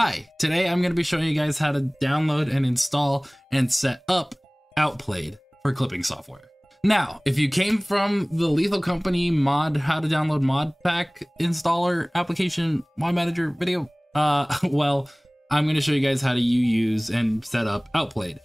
Hi, today I'm going to be showing you guys how to download and install and set up Outplayed for clipping software. Now, if you came from the Lethal Company mod, how to download mod pack installer application mod manager video, uh, well, I'm going to show you guys how to you use and set up Outplayed.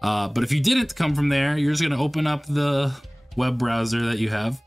Uh, but if you didn't come from there, you're just going to open up the web browser that you have.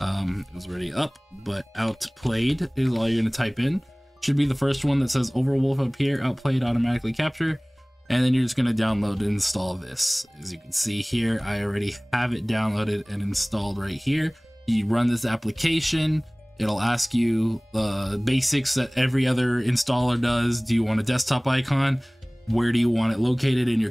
Um, it was already up, but Outplayed is all you're going to type in should be the first one that says Overwolf up here, outplayed automatically capture. And then you're just going to download and install this. As you can see here, I already have it downloaded and installed right here. You run this application, it'll ask you the basics that every other installer does. Do you want a desktop icon? Where do you want it located in your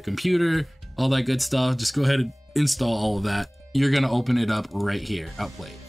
computer? All that good stuff. Just go ahead and install all of that. You're going to open it up right here, Outplayed.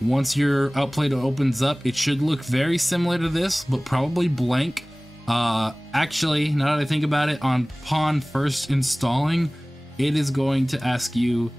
Once your outplayed opens up, it should look very similar to this, but probably blank. Uh, actually, now that I think about it, on Pawn first installing, it is going to ask you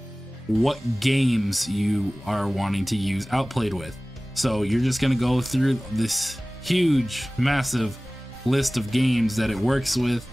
what games you are wanting to use outplayed with. So you're just going to go through this huge, massive list of games that it works with,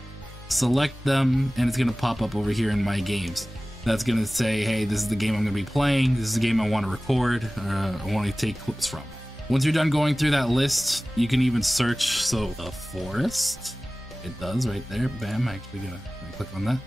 select them, and it's going to pop up over here in my games that's going to say, hey, this is the game I'm going to be playing. This is the game I want to record. Uh, I want to take clips from. Once you're done going through that list, you can even search. So the forest, it does right there. Bam, I'm actually going to click on that.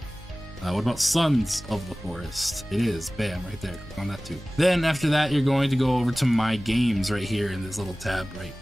Uh, what about Sons of the Forest? It is. Bam, right there. Click on that too. Then after that, you're going to go over to My Games right here in this little tab right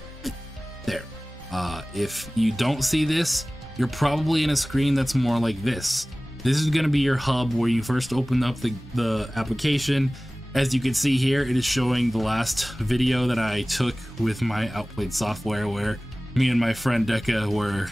there. Uh, if you don't see this, you're probably in a screen that's more like this. This is going to be your hub where you first open up the, the application. As you can see here, it is showing the last video that I took with my Outplayed software where me and my friend Deca were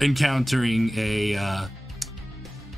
encountering a, uh,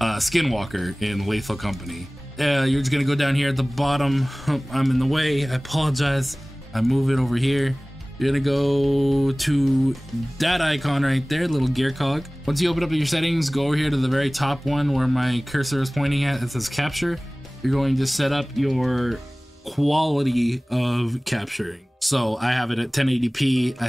skinwalker in Lethal Company. Uh, you're just going to go down here at the bottom. I'm in the way. I apologize. I move it over here. You're gonna go to that icon right there, little gear cog. Once you open up your settings, go over here to the very top one where my cursor is pointing at. It says capture. You're going to set up your quality of capturing. So I have it at 1080p. I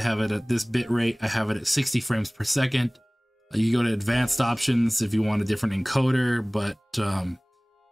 have it at this bit rate. I have it at 60 frames per second. You go to advanced options if you want a different encoder, but um,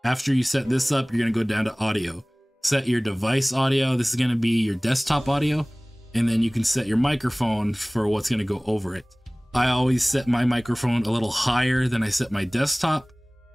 after you set this up, you're gonna go down to audio. Set your device audio. This is gonna be your desktop audio and then you can set your microphone for what's going to go over it. I always set my microphone a little higher than I set my desktop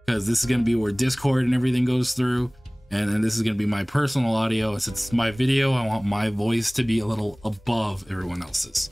because this is going to be where Discord and everything goes through. And then this is going to be my personal audio. Since it's my video, I want my voice to be a little above everyone else's.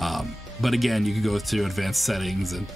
Um, but again, you can go to advanced settings and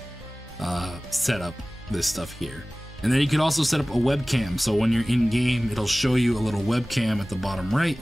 uh, set up this stuff here. And then you can also set up a webcam. So when you're in game, it'll show you a little webcam at the bottom right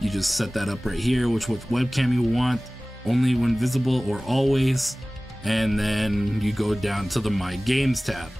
you just set that up right here, which what webcam you want, only when visible or always. And then you go down to the My Games tab.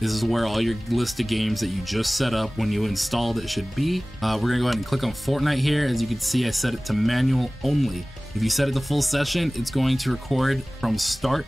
This is where all your list of games that you just set up when you installed it should be. Uh, we're gonna go ahead and click on Fortnite here. As you can see, I set it to manual only. If you set it to full session, it's going to record from start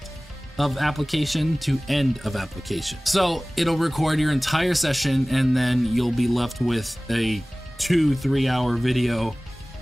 of application to end of application. So it'll record your entire session and then you'll be left with a two, three hour video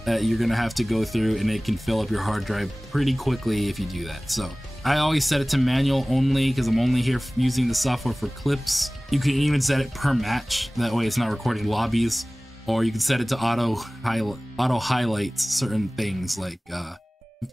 that you're gonna have to go through and it can fill up your hard drive pretty quickly if you do that. So I always set it to manual only because I'm only here using the software for clips. You can even set it per match. That way it's not recording lobbies. Or you can set it to auto highlight auto highlights certain things like uh,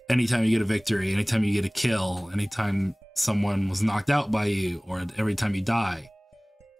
anytime you get a victory, anytime you get a kill, anytime someone was knocked out by you, or every time you die.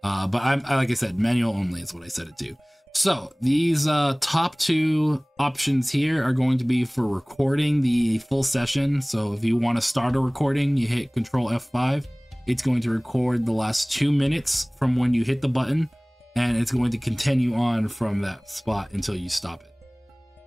Uh, but I'm like I said, manual only is what I set it to. So these uh, top two options here are going to be for recording the full session. So if you want to start a recording, you hit Control F5. It's going to record the last two minutes from when you hit the button, and it's going to continue on from that spot until you stop it.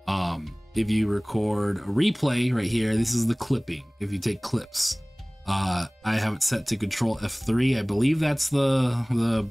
Um, if you record a replay right here, this is the clipping. If you take clips, uh, I have it set to Control F3. I believe that's the the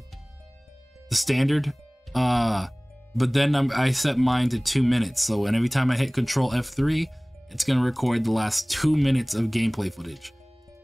the standard. Uh, but then I'm, i set mine to two minutes. So and every time I hit Control F3, it's gonna record the last two minutes of gameplay footage.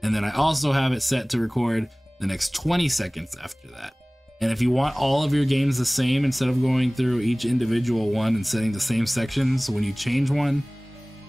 And then I also have it set to record the next 20 seconds after that. And if you want all of your games the same, instead of going through each individual one and setting the same sections, when you change one,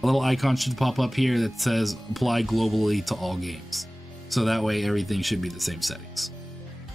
a little icon should pop up here that says apply globally to all games. So that way everything should be the same settings.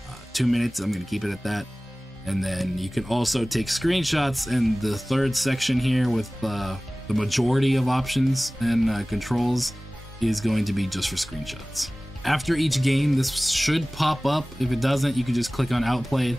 Uh, two minutes, I'm gonna keep it at that. And then you can also take screenshots and the third section here with uh, the majority of options and uh, controls is going to be just for screenshots. After each game, this should pop up. If it doesn't, you can just click on Outplayed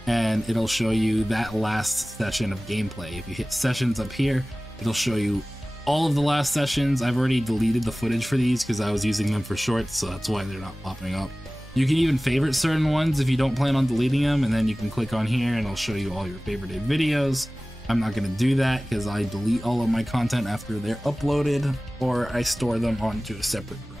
and it'll show you that last session of gameplay. If you hit sessions up here, it'll show you all of the last sessions. I've already deleted the footage for these because I was using them for shorts, so that's why they're not popping up. You can even favorite certain ones if you don't plan on deleting them, and then you can click on here and it'll show you all your favorited videos. I'm not to do that because I delete all of my content after they're uploaded or I store them onto a separate drive.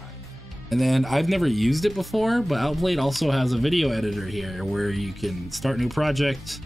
And then I've never used it before, but Outplayed also has a video editor here where you can start new project,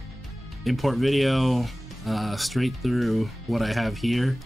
import video uh, straight through what I have here.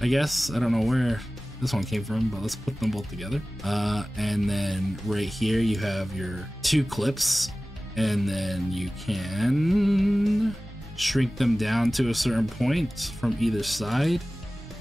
I guess I don't know where this one came from, but let's put them both together. Uh, and then right here you have your two clips, and then you can shrink them down to a certain point from either side.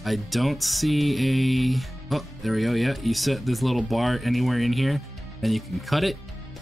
I don't see a... Oh, there we go. Yeah, you set this little bar anywhere in here, and you can cut it,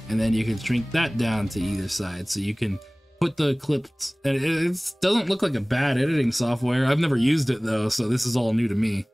and then you can shrink that down to either side. So you can put the clips... And it, it doesn't look like a bad editing software. I've never used it, though, so this is all new to me.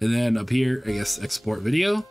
And then up here, I guess, export video.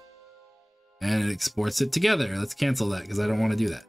And it exports it together. Let's cancel that because I don't want to do that.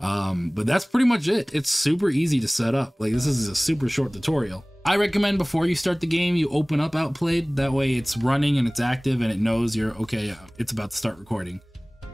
Um, but that's pretty much it. It's super easy to set up. Like this is a super short tutorial. I recommend before you start the game, you open up Outplayed. That way it's running and it's active and it knows you're okay. It's about to start recording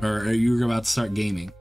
or you're about to start gaming.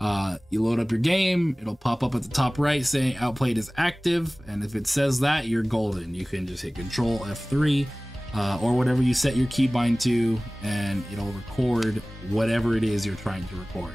Uh, you load up your game, it'll pop up at the top right saying Outplayed is active. And if it says that, you're golden. You can just hit Control F3 uh, or whatever you set your keybind to, and it'll record whatever it is you're trying to record.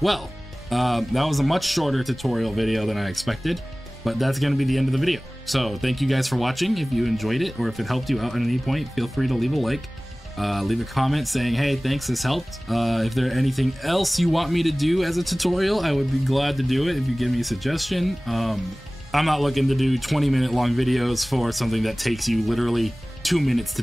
Well, uh, that was a much shorter tutorial video than I expected, but that's going to be the end of the video. So thank you guys for watching. If you enjoyed it or if it helped you out at any point, feel free to leave a like. Uh, leave a comment saying, hey, thanks, this helped. Uh, if there anything else you want me to do as a tutorial, I would be glad to do it if you give me a suggestion. Um, I'm not looking to do 20 minute long videos for something that takes you literally two minutes to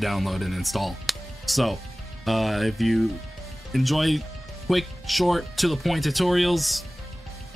download and install. So uh, if you enjoy quick, short, to the point tutorials,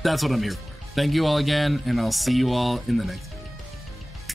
that's what I'm here for. Thank you all again, and I'll see you all in the next.